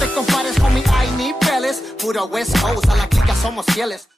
te compares con mi hay niveles. Puro West Coast, a la clica somos fieles.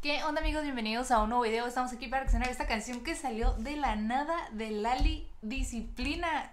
¿Qué onda amigos? Bienvenidos a un nuevo video. Estamos aquí para reaccionar a esta canción que salió de la nada de Lali Disciplina.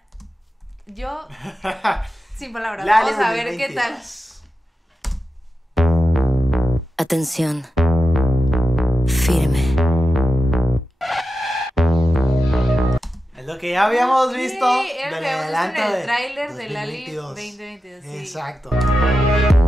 Yo, sin palabras, Lali vamos a ver qué tal. 2022. Atención. Firme. Lo que ya habíamos visto del adelanto en el tráiler de Lali 2022. 2022, sí. Exacto.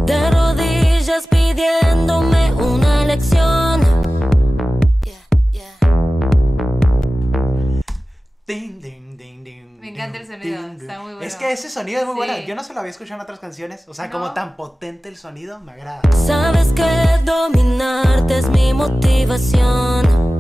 De rodillas pidiéndome una lección. Ding, ding, ding, ding, Me encanta el sonido, ding, está muy bueno. Es que ese sonido es muy Sí. bueno. Yo no se lo había escuchado en otras canciones. O sea, No. como tan potente el sonido, me agrada. Sabes que dominarte es mi motivación.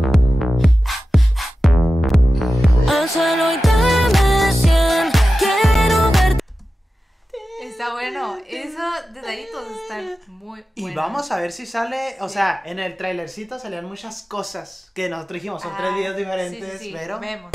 Esos detallitos están muy Y vamos a ver si sale, o Sí. sea, en el trailercito salían muchas cosas que nosotros dijimos, son Ah, tres videos sí, diferentes, sí, sí, pero Vemos.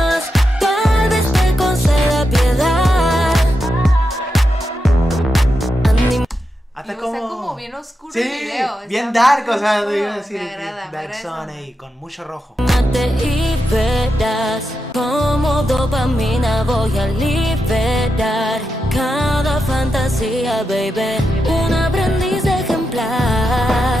Bien oscuro Sí, el video. bien dark, o sea, te oscuro. iba a decir, Me agrada, me dark agrada esa zone ahí, con mucho rojo. y verás como dopamina voy a liberar cada fantasía, baby. Un aprendiz ejemplar.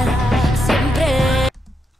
Siempre.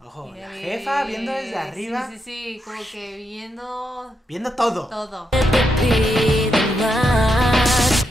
Ojo, la jefa viendo desde arriba, Sí, sí, sí, como que viendo viendo todo. todo. te pide más.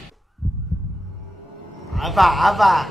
¡Apa, apa!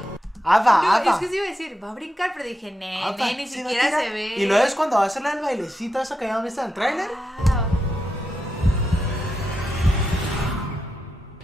¡Apa, No, apa! es que sí iba a decir, va a brincar, pero dije, ne, ni sí, no siquiera tira. se ve. Y luego es cuando va a hacerle el bailecito, eso que habíamos visto en el tráiler. Ah,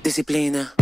Disciplina.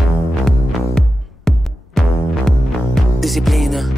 Disciplina.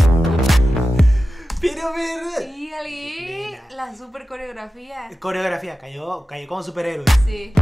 Pero verde. y alguien, la super coreografía. Coreografía, cayó, cayó como superhéroe. Sí.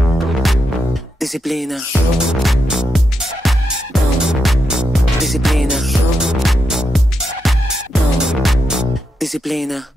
Disciplina. Disciplina. Disciplina.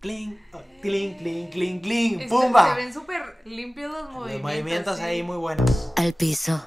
Cling, cling, cling, cling, cling, ¡pumba! Se ven súper limpios los Los movimientos. movimientos sí. ahí muy buenos. Al piso.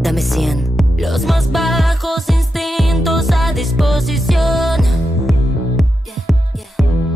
Dame 100. Los más bajos instintos a disposición.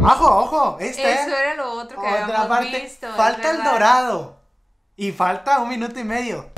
¡Ojo, ojo! Este Eso era lo otro que Otra habíamos parte. visto. falta el dorado. Y falta un minuto y medio.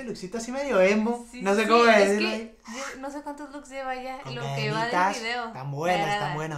Ese lookcito así medio emo? Sí, no sé sí, cómo es decirlo que yo no sé cuántos looks lleva ya Con lo que va del video. Están buenos,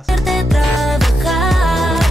Me están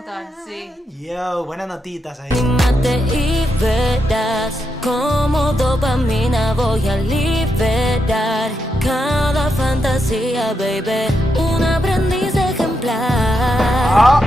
montón, sí. Yo, buenas notitas ahí. Anímate y verás como dopamina voy a liberar cada fantasía, baby. Un aprendiz ejemplar. Ah.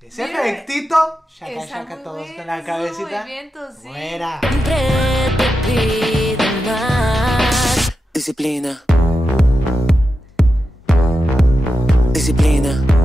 Ese Mira. efectito. Shaka, muy todos con la cabecita. movimientos, sí. Buena. Siempre te pido más. Disciplina. Disciplina.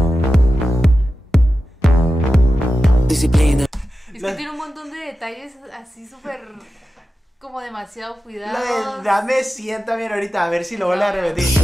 Disciplina. Es La- que tiene un montón de detalles así súper como demasiado Lo cuidados. de dame 100 también ahorita, a ver si lo vuelve a repetir.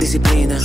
Disciplina.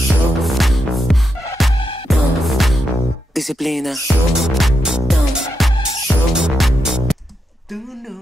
Disciplina.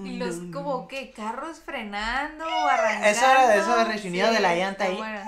Y los como que carros frenando o arrancando. Eso era de eso de rechinido de la llanta ahí. bueno.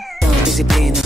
Disciplina.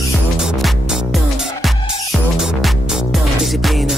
Disciplina.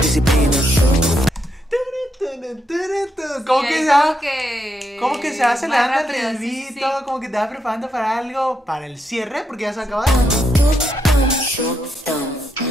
Disciplina. Turu, turu, turu. ¿Cómo Y que va? como que Como que se va más acelerando el ritmito, sí, sí. como que te va preparando para algo, para el cierre, porque ya se acaba.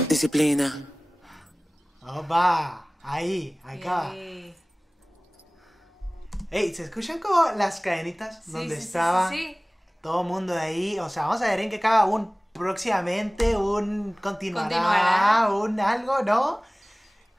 Disciplina. Opa, ahí, acá. Sí. Ey, ¿se escuchan como las cadenitas Sí, donde sí, sí, estaba sí, sí. todo el mundo de ahí? O sea, vamos a ver en qué acaba un. Próximamente un continuará, Continuará. un algo, ¿no?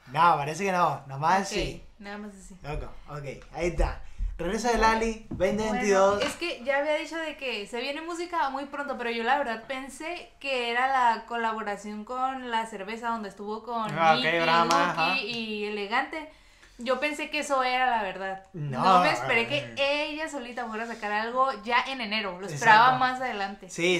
No, parece que no, nomás Ok, sí. Nada más así. Loco, ok, ahí está. Regreso de Lali, 2022. Bueno, es que ya había dicho de que se viene música muy pronto, pero yo la verdad pensé que era la colaboración con la cerveza donde estuvo con Ah, ok, Nicky, Duki y Elegante. Yo pensé que eso era la verdad. No, No, me esperé que ella solita fuera a sacar algo ya en enero. Lo esperaba Exacto. más adelante. Sí,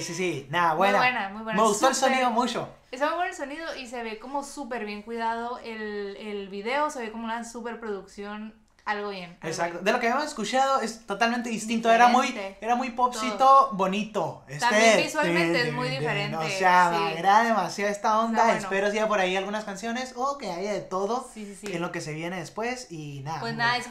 sí, sí. Nada, Muy buena. buena, muy buena. Me gustó el sonido mucho. Está muy bueno el sonido y se ve como súper bien cuidado el, el video. Se ve como una súper producción. Algo bien. algo Exacto. bien. De lo que habíamos escuchado es totalmente distinto. Era muy, era muy popcito bonito. Este, También visualmente es muy diferente, O sea, sí. me agrada demasiado esta onda. Está bueno. Espero siga por ahí algunas canciones o que haya de todo Sí, sí, sí. en lo que se viene después. Y nada. Pues nada, eso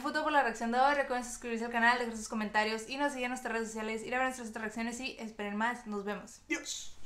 fue todo por la reacción de hoy. Recuerden suscribirse al canal, dejar sus comentarios y nos siguen en nuestras redes sociales, ir a ver nuestras otras reacciones y esperen más. Nos vemos. Dios.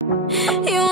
You